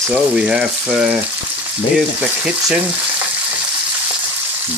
So we have uh, here the kitchen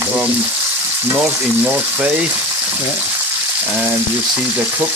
from North in North Bay, Yeah. and you see the cook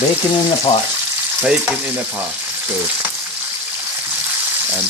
Bacon in the pot. bacon in the pot. Good. And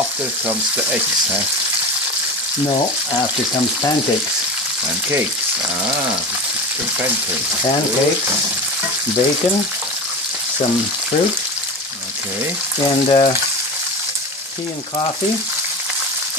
after comes the eggs, huh? No, after comes pancakes. Pancakes. Ah, this is the pancakes. Pancakes, bacon, some fruit, Okay. and uh, tea and coffee.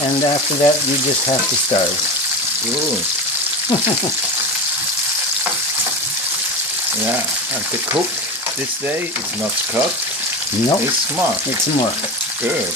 And after that, you just have to starve. Good. yeah, and the cook this day is not Scott, Nope, it's smart. it's more. Good.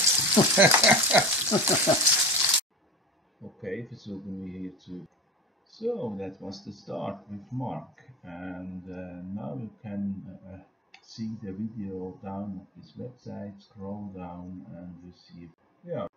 okay, versuchen wir hier zu. So, that was the start with Mark, and uh, now you can uh, see the video down at this website, scroll down and you see. Ja,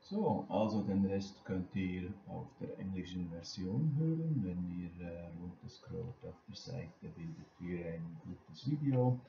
so, also den Rest könnt ihr auf der englischen Version hören. Wenn ihr äh, runterscrollt auf der Seite, findet ihr ein gutes Video,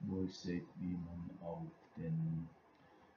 wo ihr seht, wie man auf den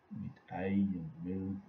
mit Ei und Milch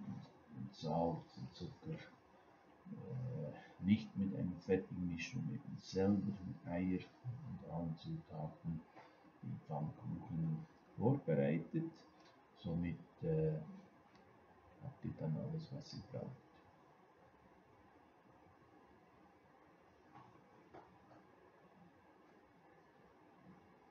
und Salz und Zucker, äh, nicht mit einer fettigen Mischung, eben selber mit Eier und allen Zutaten die Pfannkuchen vorbereitet. Somit äh, habt ihr dann alles, was ihr braucht.